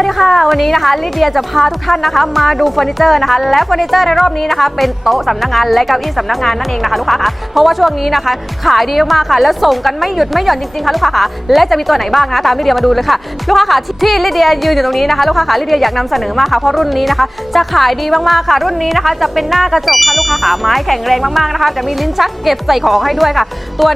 วัสดีค่ะ วันนี้นะคะลิเดียจะพาทุกท่านนะคะ มาดูเฟอร์นิเจอร์นะคะ และเฟอร์นิเจอร์ในรอบนี้นะคะ เป็นโต๊ะสำนักงานและเก้าอี้สำนักงานนั่นเองนะคะลูกค้าค่ะเพราะว่าช่วงนี้นะคะ ขายดีมากค่ะ แล้วส่งกันไม่หยุดไม่หย่อนจริงๆค่ะลูกค้าค่ะและจะมีตัวไหนบ้างนะคะตามลิเดียมาดูเลยค่ะลูกค้าค่ะที่ลิเดียยืนอยู่ตรงนี้นะคะลูกค้าค่ะลิเดียอยากนำเสนอมากค่ะเพราะรุ่นนี้นะคะ จะขายดีมากๆค่ะ รุ่นนี้นะคะ จะเป็นหน้ากระจกค่ะลูก ค้าค่ะไม้แข็งแรงมากๆนะคะ จะมีลิ้นชักเก็บใส่ของให้ด้วยค่ะ ตัว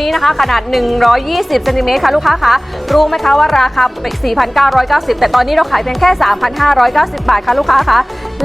นี้นะคะขนาด 120เซนติเมตรค่ะลูกค้าค่ะรู้ไหมคะว่าราคา 4,990 แต่ตอนนี้เราขายเพียงแค่ 3,590 บาทค่ะลูกค้าค่ะ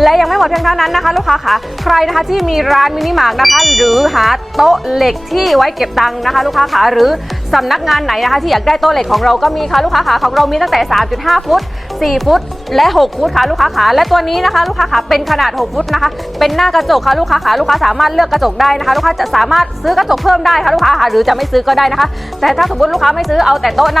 และยังไม่หมดเพียงเท่านั้นนะคะ ลูกค้าค่ะใครนะคะที่มีร้านมินิมาร์กนะคะ หรือหาโต๊ะเหล็กที่ไว้เก็บตังค์นะคะ ลูกค้าค่ะหรือ สำนักงานไหนนะคะที่อยากได้โต๊ะเหล็กของเราก็มีค่ะลูกค้าค่ะของเรามีตั้งแต่ 3.5 ฟุต 4 ฟุต และ 6 ฟุตค่ะลูกค้าขาและตัวนี้นะคะลูกค้าขาเป็นขนาด 6 ฟุตนะคะ เป็นหน้ากระจกค่ะลูกค้าขาลูกค้าสามารถเลือกกระจกได้นะคะ ลูกค้าจะสามารถซื้อกระจกเพิ่มได้ค่ะลูกค้าขาหรือจะไม่ซื้อก็ได้นะคะ แต่ถ้าสมมติลูกค้าไม่ซื้อเอาแต่โต๊ะน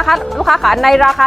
ะคะ ลูกค้าขาในราคา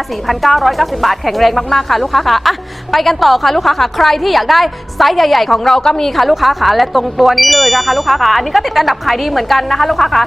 4,990 บาท แข็งแรงมากๆค่ะลูกค้าขาอะไปกันต่อค่ะลูกค้าขาใครที่อยากได้ไซส์ใหญ่ ๆ ของเราก็มีค่ะลูกค้าขาและตรงตัวนี้เลยนะคะลูกค้าขาอันนี้ก็ติดอันดับขายดีเหมือนกันนะคะ ลูกค้าขา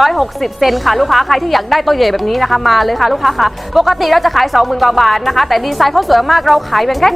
160 เซนค่ะลูกค้าครที่อยากได้ตัวใหญ่แบบนี้นะคะมาเลยค่ะลูกค้าขาปกติเราจะขาย 20,000กว่าบาทนะคะ แต่ดีไซน์เขาสวยมากเราขายเพียงแค่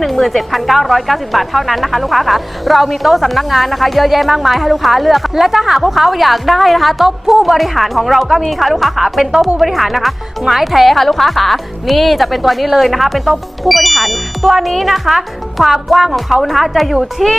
17,990 บาทเท่านั้นนะคะ ลูกค้าค่ะ เรามีโต๊ะสำนักงานนะคะ เยอะแยะมากมายให้ลูกค้าเลือก และถ้าหากลูกค้าอยากได้นะคะโต๊ะผู้บริหารของเราก็มีค่ะลูกค้าขาเป็นโต๊ะผู้บริหารนะคะ ไม้แท้ค่ะลูกค้าขานี่จะเป็นตัวนี้เลยนะคะ เป็นโต๊ะผู้บริหารตัวนี้นะคะ ความกว้างของเขานะคะจะอยู่ที่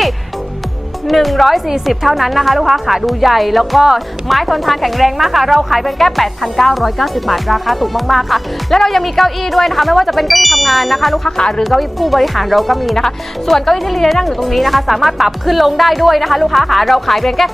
140 เท่านั้นนะคะ ลูกค้าขาดูใหญ่ แล้วก็ไม้ทนทานแข็งแรงมากค่ะ เราขายเป็นแค่ 8,990 บาทราคาถูกมากๆค่ะ และเรายังมีเก้าอี้ด้วยนะคะ ไม่ว่าจะเป็นเก้าอี้ทำงานนะคะ ลูกค้าขาหรือเก้าอี้ผู้บริหารเราก็มีนะคะ ส่วนเก้าอี้ที่ลีเดียนั่งอยู่ตรงนี้นะคะ สามารถปรับขึ้นลงได้ด้วยนะคะ ลูกค้าขาเราขายเพียงแค่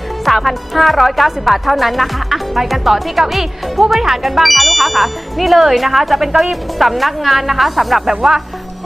3,590 บาทเท่านั้นนะคะอะไปกันต่อที่เก้าอี้ผู้บริหารกันบ้างค่ะลูกค้าขานี่เลยนะคะ จะเป็นเก้าอี้สำนักงานนะคะสำหรับแบบว่า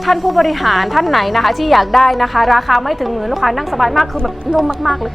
ท่านผู้บริหารท่านไหนนะคะ ที่อยากได้นะคะ ราคาไม่ถึงหมื่นลูกค้านั่งสบายมากคือแบบนุ่มมากๆเลย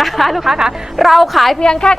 นะคะลูกค้าคะเราขายเพียงแค่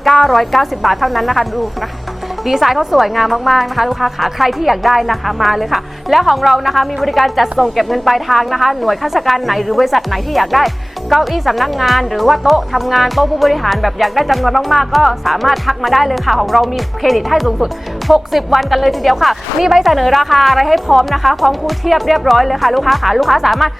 5,990 บาทเท่านั้นนะคะดูนะคะดีไซน์เขาสวยงามมากๆนะคะ ลูกค้าขาใครที่อยากได้นะคะมาเลยค่ะ แล้วของเรานะคะมีบริการจัดส่งเก็บเงินปลายทางนะคะ หน่วยข้าราชการไหนหรือบริษัทไหนที่อยากได้ เก้าอี้สำนักงาน หรือว่าโต๊ะทำงานโต๊ะผู้บริหารแบบอยากได้จำนวนมากๆ ก็สามารถทักมาได้เลยค่ะ ของเรามีเครดิตให้สูงสุด 60 วันกันเลยทีเดียวค่ะ มีใบเสนอราคาอะไรให้พร้อมนะคะพร้อมคู่เทียบเรียบร้อยเลยค่ะลูกค้าขาลูกค้าสามารถ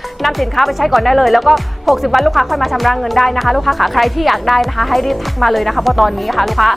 นำสินค้าไปใช้ก่อนได้เลย แล้วก็ 60 วันลูกค้าค่อยมาชำระเงินได้นะคะ ลูกค้าขาใครที่อยากได้นะคะ ให้รีบทักมาเลยนะคะเพราะตอนนี้ค่ะลูกค้า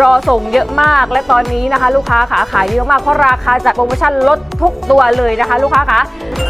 รอส่งเยอะมากและตอนนี้นะคะ ลูกค้าขาขายเยอะมากเพราะราคาจัดโปรโมชั่นลดทุกตัวเลยนะคะ ลูกค้าขา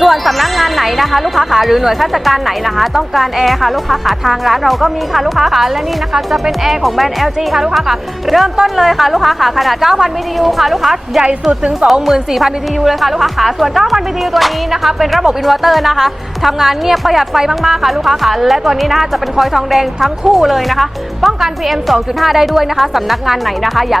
ส่วนสำนักงานไหนนะคะ ลูกค้าขาหรือหน่วยราชการไหนนะคะ ต้องการแอร์ค่ะลูกค้าขาทางร้านเราก็มีค่ะลูกค้าขาและนี่นะคะ จะเป็นแอร์ของแบรนด์ LG ค่ะลูกค้าขาเริ่มต้นเลยค่ะลูกค้าขาขนาด 9,000 BTU ค่ะลูกค้าใหญ่สุดถึง 24,000 BTU เลยค่ะลูกค้าขาส่วน 9,000 BTU ตัวนี้นะคะ เป็นระบบอินเวอร์เตอร์นะคะทำงานเงียบประหยัดไฟมากๆค่ะลูกค้าขาและตัวนี้นะคะจะเป็นคอยทองแดงทั้งคู่เลยนะคะ ป้องกัน PM 2.5 ได้ด้วยนะคะสำนักงานไหนนะคะ อยา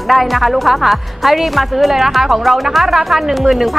กได้นะคะ ลูกค้าค่ะ ให้รีบมาซื้อเลยนะคะของเรานะคะ ราคา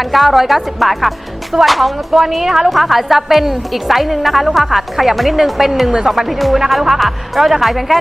11,990 บาทค่ะ ส่วนของตัวนี้นะคะ ลูกค้าค่ะจะเป็นอีกไซส์หนึ่งนะคะ ลูกค้าค่ะขยับมานิดนึงเป็น 12,000พิจูนะคะลูกค้าค่ะเราจะขายเพียงแค่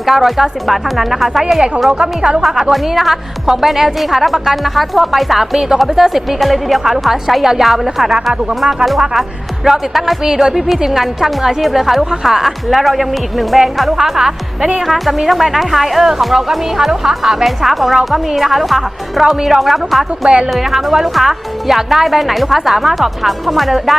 12,990 บาทเท่านั้นนะคะไซส์ใหญ่ๆของเราก็มีค่ะลูกค้าค่ะตัวนี้นะคะ ของแบรนด์ LG ค่ะรับประกันนะคะ ทั่วไป 3 ปีตัวคอมพิวเตอร์ 10 ปีกันเลยทีเดียวค่ะลูกค้าใช้ยาวๆไปเลยค่ะราคาถูกมากๆค่ะลูกค้าค่ะเราติดตั้งฟรีโดยพี่ๆทีมงานช่างมืออาชีพเลยค่ะลูกค้าค่ะแล้วเรายังมีอีกหนึ่งแบรนด์ค่ะลูกค้าค่ะและนี่นะคะจะมีทั้งแบรนด์ไอไฮเออร์ของเราก็มีค่ะลูกค้าค่ะแบรนด์ชาร์ปของเราก็มีนะคะ ลูกค้าค่ะเรามีรองรับลูกค้าทุกแบรนด์เลยนะคะ ไม่ว่าลูกค้าอยากได้แบรนด์ไหนลูกค้าสามารถสอบถามเข้ามาได้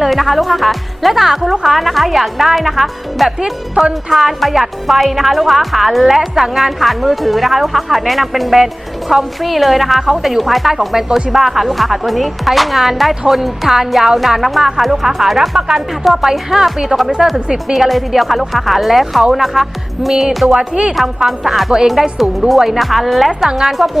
เลยนะคะ ลูกค้าค่ะและถ้าหากคุณลูกค้านะคะอยากได้นะคะ แบบที่ทนทานประหยัดไฟนะคะ ลูกค้าค่ะและสั่งงานผ่านมือถือนะคะ ลูกค้าค่ะแนะนำเป็นแบรนด์ คอมฟี่เลยนะคะ เขาจะอยู่ภายใต้ของแบรนด์โตชิบ้าค่ะ ลูกค้าค่ะตัวนี้ใช้งานได้ทนทานยาวนานมากๆค่ะ ลูกค้าค่ะ รับประกันทั่วไป 5 ปีตัวคอมพิวเตอร์ถึง 10 ปีกันเลยทีเดียวค่ะ ลูกค้าค่ะ และเขานะคะ มีตัวที่ทำความสะอาดตัวเองได้สูงด้วยนะคะ และสั่งงานควบคุ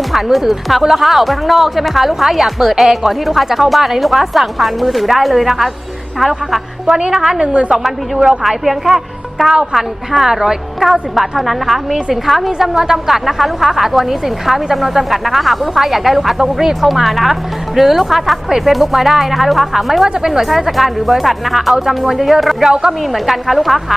มผ่านมือถือหากคุณลูกค้าออกไปข้างนอกใช่ไหมคะลูกค้าอยากเปิดแอร์ก่อนที่ลูกค้าจะเข้าบ้านอันนี้ลูกค้าสั่งผ่านมือถือได้เลยนะคะนะคะลูกค้าค่ะตัวนี้นะคะ 12,000 PU เราขายเพียงแค่ 9,590 บาทเท่านั้นนะคะ มีสินค้ามีจำนวนจำกัดนะคะ ลูกค้าขาตัวนี้สินค้ามีจำนวนจำกัดนะคะ หากลูกค้าอยากได้ลูกค้าต้องรีบเข้ามานะคะ หรือลูกค้าทักเพจ Facebook มาได้นะคะ ลูกค้าขาไม่ว่าจะเป็นหน่วยราชการหรือบริษัทนะคะ เอาจำนวนเยอะๆ เราก็มีเหมือนกันค่ะลูกค้าขา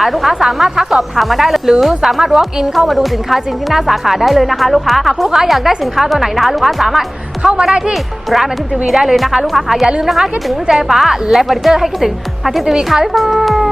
ลูกค้าสามารถทักสอบถามมาได้ หรือสามารถ walk in เข้ามาดูสินค้าจริงที่หน้าสาขาได้เลยนะคะ ลูกค้าหากลูกค้าอยากได้สินค้าตัวไหนนะคะ ลูกค้าสามารถเข้ามาได้ที่ร้านพันทิปทีวีได้เลยนะคะ ลูกค้าขาอย่าลืมนะคะคิดถึงใจฟ้าและเฟอร์นิเจอร์ให้คิดถึงพันทิปทีวีค่ะบ๊ายบา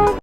ย